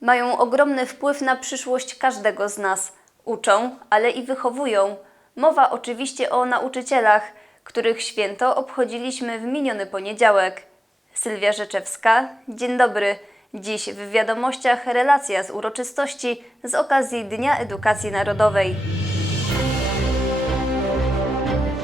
Mają ogromny wpływ na przyszłość każdego z nas. Uczą, ale i wychowują. Mowa oczywiście o nauczycielach, których święto obchodziliśmy w miniony poniedziałek. Sylwia Rzeczewska, dzień dobry. Dziś w wiadomościach relacja z uroczystości z okazji Dnia Edukacji Narodowej.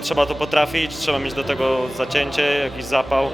Trzeba to potrafić, trzeba mieć do tego zacięcie, jakiś zapał.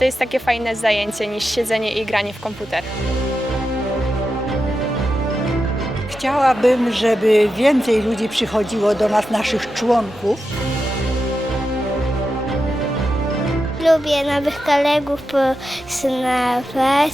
To jest takie fajne zajęcie niż siedzenie i granie w komputer. Chciałabym, żeby więcej ludzi przychodziło do nas, naszych członków. Lubię nowych kolegów poznawać.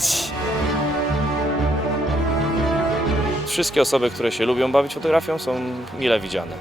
Wszystkie osoby, które się lubią bawić fotografią, są mile widziane.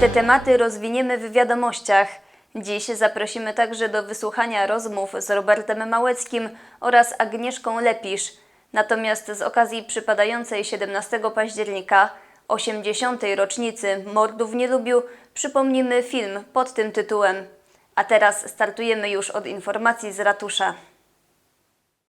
Te tematy rozwiniemy w wiadomościach. Dziś zaprosimy także do wysłuchania rozmów z Robertem Małeckim oraz Agnieszką Lepisz. Natomiast z okazji przypadającej 17 października 80. rocznicy mordu w Nielubiu przypomnimy film pod tym tytułem. A teraz startujemy już od informacji z ratusza.